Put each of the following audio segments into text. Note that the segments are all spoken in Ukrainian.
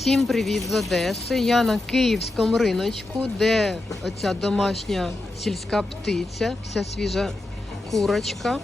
Всім привіт з Одеси. Я на київському риночку, де оця домашня сільська птиця, вся свіжа курочка.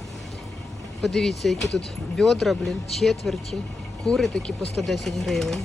Подивіться, які тут бедра, блін, четверті. Кури такі по 110 гривень.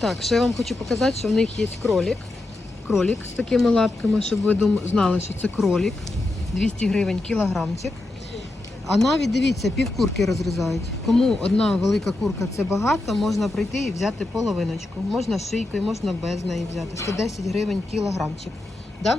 Так, що я вам хочу показати, що в них є кролик. Кролик з такими лапками, щоб ви знали, що це кролик. 200 гривень кілограмчик. А навіть дивіться, півкурки розрізають. Кому одна велика курка це багато, можна прийти і взяти половиночку. Можна шийкою, можна без неї взяти. 110 гривень кілограмчик. Да?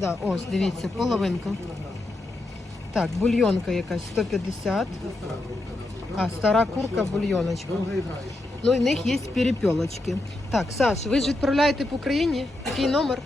Да, ось, дивіться, половинка. Так, бульйонка якась 150. А, стара курка бульйоночка. Ну, і в них є перепілочки. Так, Саш, ви ж відправляєте по Україні? Який номер?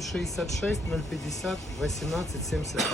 066 050 18 75.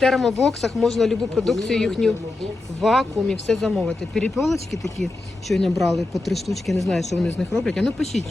Термобоксах можна любу продукцію їхню в вакуумі, все замовити. Перепілочки такі, щойно брали по три штучки, не знаю, що вони з них роблять. А ну пишіть,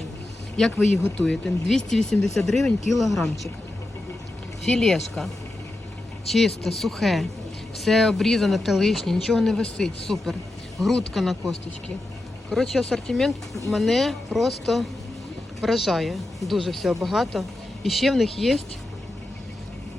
як ви їх готуєте. 280 гривень кілограмчик. Філешка. Чисте, сухе, все обрізане та лишнє, нічого не висить. Супер. Грудка на косточки. Коротше, асортимент мене просто вражає. Дуже всього багато. І ще в них є,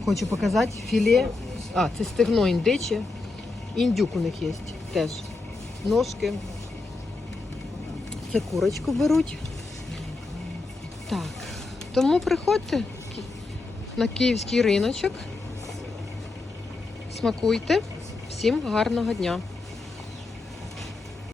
хочу показати, філе. А, це стегно індиче. Індюк у них є теж. Ножки. Це курочку беруть. Так. Тому приходьте на київський риночок. Смакуйте. Всім гарного дня!